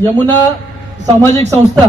यमुना सामाजिक संस्था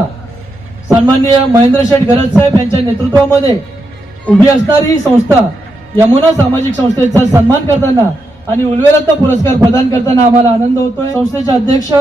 सन्माननीय महेंद्र शेठ गरज साहेब यांच्या नेतृत्वामध्ये उभी असणारी ही संस्था यमुना सामाजिक संस्थेचा सन्मान करताना आणि उल्वेरत्न पुरस्कार प्रदान करताना आम्हाला आनंद होतोय. संस्थेचे अध्यक्ष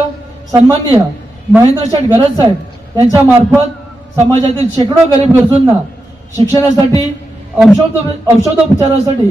सन्माननीय महेंद्र शेठ गरज साहेब यांच्या मार्फत समाजातील शेकडो गरीब गरजूंना शिक्षणासाठी औषध औषधोपचारासाठी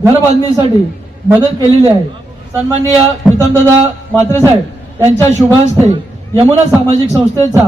घर बांधणीसाठी मदत केलेली आहे. सन्माननीय प्रीतमदादा म्हात्रे साहेब यांच्या शुभ हस्ते यमुना सामाजिक संस्थेचा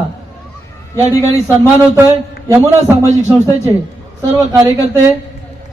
या ठिकाणी सन्मान होतोय. यमुना सामाजिक संस्थेचे सर्व कार्यकर्ते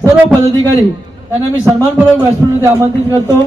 सर्व पदाधिकारी त्यांना मी सन्मानपूर्वक व्यासपीठामध्ये आमंत्रित करतो.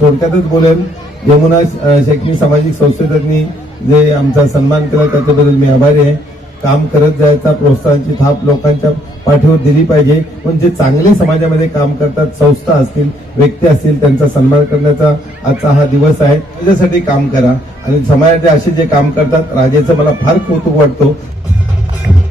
थोडक्यातच बोलेन. यमुना शैक्षणिक सामाजिक संस्थेतनी जे आमचा सन्मान केला त्याच्याबद्दल मी आभारी आहे. काम करत जायचा प्रोत्साहनची थाप लोकांच्या पाठीवर दिली पाहिजे. पण जे चांगले समाजामध्ये काम करतात संस्था असतील व्यक्ती असतील त्यांचा सन्मान करण्याचा आजचा हा दिवस आहे. त्याच्यासाठी काम करा. आणि समाजाचे असे जे काम करतात राजेचं मला फार कौतुक वाटतो.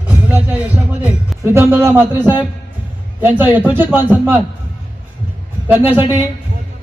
मुलाच्या यशामध्ये प्रीतमदादा म्हात्रे साहेब यांचा यथोचित मान सन्मान करण्यासाठी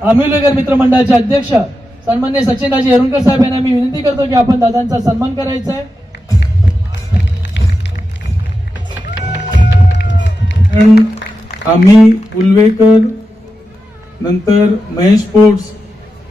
आमिलनगर मित्रमंडळाचे अध्यक्ष सन्मान्य सचिनराजे येरुणकर साहेब यांना मी विनंती करतो की आपण दादांचा सन्मान करायचा आहे. कारण आम्ही उलवेकर नंतर महेश पोट्स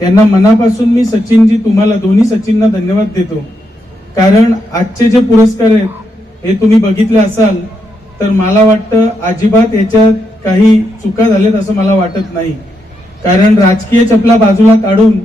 यांना मनापासून मी सचिनजी तुम्हाला दोन्ही सचिनना धन्यवाद देतो. कारण आजचे जे पुरस्कार आहेत हे तुम्ही बघितले असाल तर मला वाटतं अजिबात याच्यात काही चुका झाल्यात असं मला वाटत नाही. कारण राजकीय चपला बाजूला काढून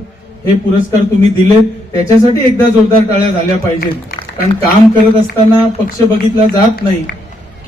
हे पुरस्कार तुम्ही दिलेत त्याच्यासाठी एकदा जोरदार टाळ्या झाल्या पाहिजेत. कारण काम करत असताना पक्ष बघितला जात नाही.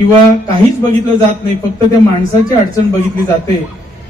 किंवा काहीच बघितलं जात नाही फक्त त्या माणसाची अडचण बघितली जाते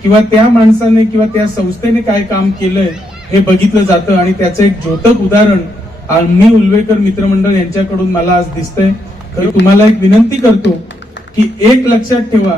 किंवा त्या माणसाने किंवा त्या संस्थेने काय काम केलंय हे बघितलं जातं. आणि त्याचं एक द्योतक उदाहरण आम्ही उल्वेकर मित्रमंडळ यांच्याकडून मला आज दिसतंय. तर तुम्हाला एक विनंती करतो की एक लक्षात ठेवा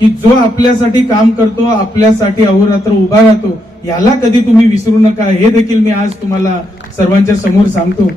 की जो आपल्यासाठी काम करतो आपल्यासाठी अहोरात्र उभा राहतो याला कधी तुम्ही विसरू नका. हे देखील मी आज तुम्हाला सर्वांच्या समोर सांगतो.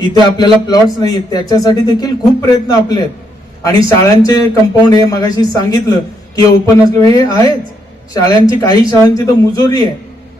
इथे आपल्याला प्लॉट्स नाहीयेत त्याच्यासाठी देखील खूप प्रयत्न आपले आहेत. आणि शाळांचे कंपाऊंड हे मगाशी सांगितलं की ओपन असल्यामुळे हे आहेच. शाळांची काही शाळांची तर मुजोरी आहे.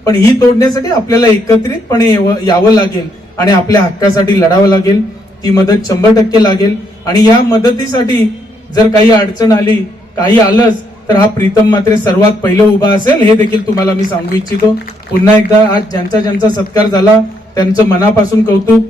पण ही तोडण्यासाठी आपल्याला एकत्रितपणे यावं लागेल आणि आपल्या हक्कासाठी लढावं लागेल. ती मदत शंभर टक्के लागेल. आणि या मदतीसाठी जर काही अडचण आली काही आलंच तर हा प्रीतम मात्र सर्वात पहिलं उभा असेल हे देखील तुम्हाला मी सांगू इच्छितो. पुन्हा एकदा आज ज्यांचा ज्यांचा सत्कार झाला त्यांचं मनापासून कौतुक.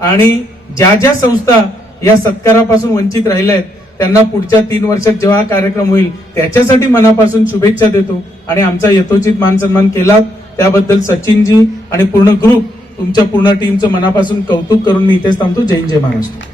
आणि ज्या ज्या संस्था या सत्कारापासून वंचित राहिल्या आहेत त्यांना पुढच्या तीन वर्षात जेव्हा हा कार्यक्रम होईल त्याच्यासाठी मनापासून शुभेच्छा देतो. आणि आमचा यथोचित मान सन्मान केला त्याबद्दल सचिनजी आणि पूर्ण ग्रुप तुमच्या पूर्ण टीमचं मनापासून कौतुक करून मी इथेच थांबतो. जय जय महाराष्ट्र.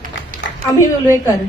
आम्ही उलवेकर.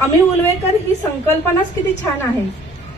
आम्ही उलवेकर ही संकल्पनाच किती छान आहे.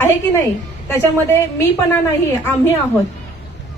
आहे की नाही? त्याच्यामध्ये मीपणा नाही आम्ही आहोत.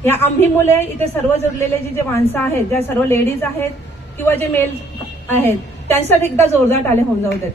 या आम्ही मुले इथे सर्व जोडलेले जे जे माणसं आहेत ज्या सर्व लेडीज आहेत किंवा जे मेल आहेत त्यांच्यासाठी एकदा जोरदार टाले होऊन जाऊ देत.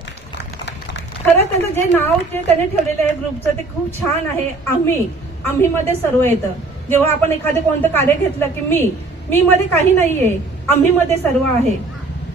खरं त्यांचं जे नाव जे त्यांनी ठेवलेलं आहे ग्रुपचं ते खूप छान आहे. आम्ही आम्ही मध्ये सर्व येतं. जेव्हा आपण एखादं कोणतं कार्य घेतलं की मी मी मध्ये काही नाहीये आम्ही मध्ये सर्व आहे.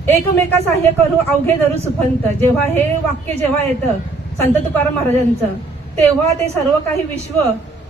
एकमेका सहाय्य करू अवघे धरू सुफंत. जेव्हा हे वाक्य जेव्हा येतं संत तुकाराम महाराजांचं तेव्हा ते सर्व काही विश्व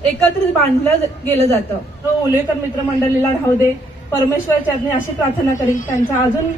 एकत्रित बांधलं गेलं जातं. तो उल्लेकर मित्रमंडळीला राहू दे. परमेश्वर चरणी अशी प्रार्थना करीन. त्यांचा अजून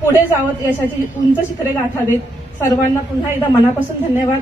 पुढे जावत यशाची उंच शिखरे गाठावेत. सर्वांना पुन्हा एकदा मनापासून धन्यवाद.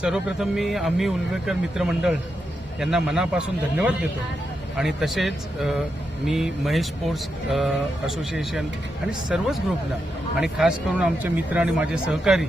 सर्वप्रथम मी आम्ही उल्वेकर मित्रमंडळ यांना मनापासून धन्यवाद देतो. आणि तसेच मी महेश स्पोर्ट्स असोसिएशन आणि सर्वच ग्रुपला आणि खास करून आमचे मित्र आणि माझे सहकारी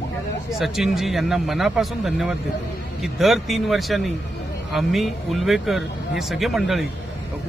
सचिनजी यांना मनापासून धन्यवाद देतो की दर तीन वर्षांनी आम्ही उल्वेकर हे सगळे मंडळी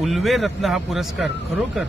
उल्वे रत्न हा पुरस्कार खरोखर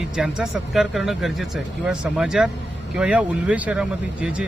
की ज्यांचा सत्कार करणं गरजेचं आहे किंवा समाजात किंवा या उल्वे शहरामध्ये जे जे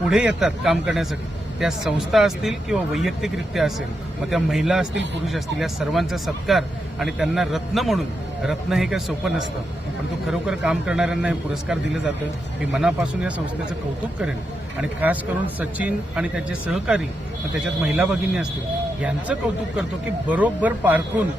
पुढे येतात काम करण्यासाठी त्या संस्था असतील किंवा वैयक्तिकरित्या असेल मग त्या महिला असतील पुरुष असतील या सर्वांचा सत्कार आणि त्यांना रत्न म्हणून रत्न हे काय सोपं नसतं पण तो खरोखर काम करणाऱ्यांना हे पुरस्कार दिलं जातं मी मनापासून या संस्थेचं कौतुक करेन आणि खास करून सचिन आणि त्याचे सहकारी त्याच्यात महिला भगिनी असतील यांचं कौतुक करतो की बरोबर पारखून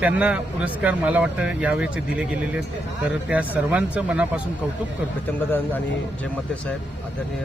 त्यांना पुरस्कार मला वाटतं यावेळेचे दिले गेलेले आहेत. तर त्या सर्वांचं मनापासून कौतुक करतो. प्रीतमदादा आणि जयमते साहेब आदरणीय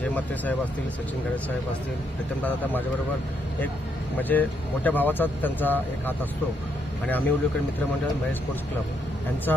जयमते साहेब असतील सचिन गणेश साहेब असतील प्रीतमदादा तर माझ्याबरोबर एक म्हणजे मोठ्या भावाचा त्यांचा एक हात असतो. आणि आम्ही उल्लेकर मित्रमंडळ महेश स्पोर्ट्स क्लब यांचा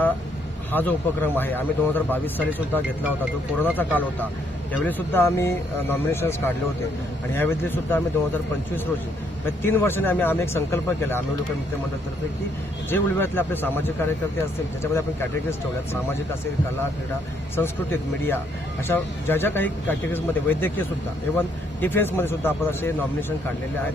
हा जो उपक्रम आहे आम्ही दोन हजार बावीस साली सुद्धा घेतला होता जो कोरोनाचा काळ होता. त्यावेळीसुद्धा आम्ही नॉमिनेशन्स काढले होते. आणि ह्यावेळी सुद्धा आम्ही दोन हजार पंचवीस रोजी म्हणजे तीन वर्षांनी आम्ही आम्ही एक संकल्प केला आम्ही लोक मित्रमंडळातर्फे की जे उलव्यातले आपले सामाजिक कार्यकर्ते असतील ज्याच्यामध्ये आपण कॅटेगरीज ठेवल्यात. सामाजिक असेल कला क्रीडा संस्कृतीत मीडिया अशा ज्या ज्या काही कॅटेगरीजमध्ये वैद्यकीय सुद्धा इव्हन डिफेन्समध्ये सुद्धा आपण असे नॉमिनेशन काढलेले आहेत.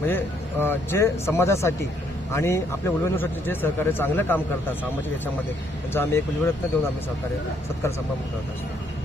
म्हणजे जे समाजासाठी आणि आपल्या उलवेनुसाठी जे सहकार्य चांगलं काम करतात सामाजिक याच्यामध्ये त्यांचा आम्ही एक उलवरत्न देऊन आम्ही सहकार्य सत्कार समारंभ करत असतो.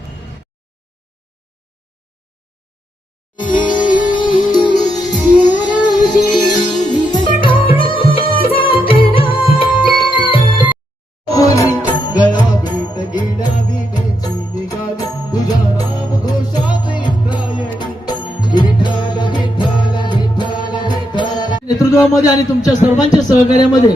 नेतृत्वामध्ये आणि तुमच्या सर्वांच्या सहकार्यामध्ये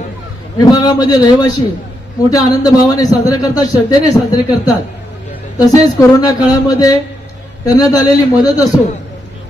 विभागामध्ये रहिवाशी मोठ्या आनंद भावाने साजरे करतात श्रद्धेने साजरे करतात. तसेच कोरोना काळामध्ये करण्यात आलेली मदत असो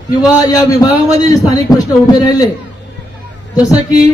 किंवा या विभागामध्ये जे स्थानिक प्रश्न उभे राहिले जसं की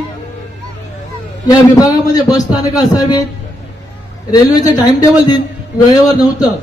या विभागामध्ये बस स्थानकं असावीत रेल्वेचं टाइम टेबल दिन वेळेवर नव्हतं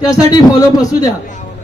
त्यासाठी फॉलोअप असू द्या.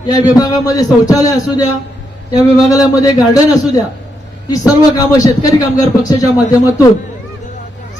या विभागामध्ये शौचालय असू द्या या विभागामध्ये गार्डन असू द्या ही सर्व कामं शेतकरी कामगार पक्षाच्या माध्यमातून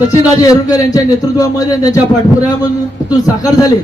सचिनराजे हेरुणकर यांच्या नेतृत्वामध्ये त्यांच्या पाठपुराव्यामधून साकार झाली.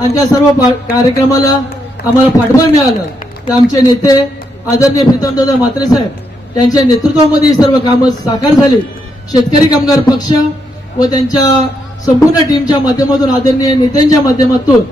आणि त्या सर्व पा- कार्यक्रमाला आम्हाला पाठबळ मिळालं. तर आमचे नेते आदरणीय प्रीतमदादा म्हात्रे साहेब त्यांच्या नेतृत्वामध्ये ही सर्व कामं साकार झाली. शेतकरी कामगार पक्ष व त्यांच्या संपूर्ण टीमच्या माध्यमातून आदरणीय नेत्यांच्या माध्यमातून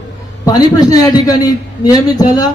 पाणी प्रश्न या ठिकाणी नियमित झाला.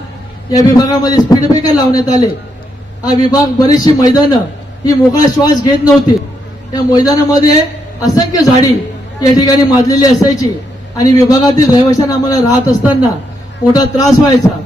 या विभागामध्ये स्पीड ब्रेकर लावण्यात आले. हा विभाग बरीचशी मैदानं ही मोकळा श्वास घेत नव्हती. या मैदानामध्ये असंख्य झाडी या ठिकाणी माजलेली असायची आणि विभागातील रहिवाशांना आम्हाला राहत असताना मोठा त्रास व्हायचा.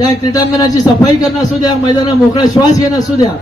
या क्रीडांगणाची सफाई करणं असू द्या मैदानात मोकळा श्वास घेणं असू द्या.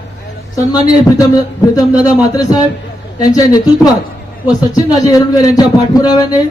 सन्माननीय प्रीतम प्रीतमदादा म्हात्रे साहेब यांच्या नेतृत्वात व सचिनराजे हेरुणकर यांच्या पाठपुराव्याने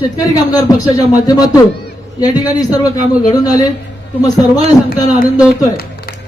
शेतकरी कामगार पक्षाच्या माध्यमातून या ठिकाणी सर्व कामं घडून आले. तुम्हा सर्वांना सांगताना आनंद होतोय.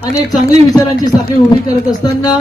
अनेक चांगली विचारांची साखळी उभी करत असताना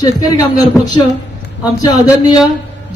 शेतकरी कामगार पक्ष आमचे आदरणीय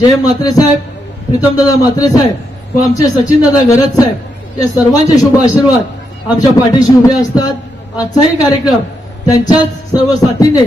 जय म्हात्रे साहेब प्रीतमदादा म्हात्रे साहेब व आमचे सचिनदादा घरत साहेब या सर्वांचे शुभ आशीर्वाद आमच्या पाठीशी उभे असतात. आजचाही कार्यक्रम त्यांच्याच सर्व साथीने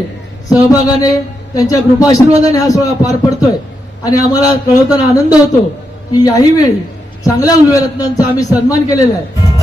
सहभागाने त्यांच्या कृपाशीर्वादाने हा सोहळा पार पडतोय. आणि आम्हाला कळवताना आनंद होतो की याही वेळी चांगल्या उल्वेरत्नांचा आम्ही सन्मान केलेला आहे.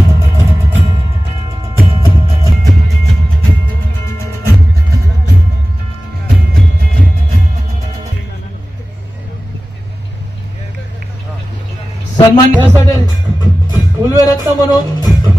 सन्मान यासाठी उलवे रत्न म्हणून.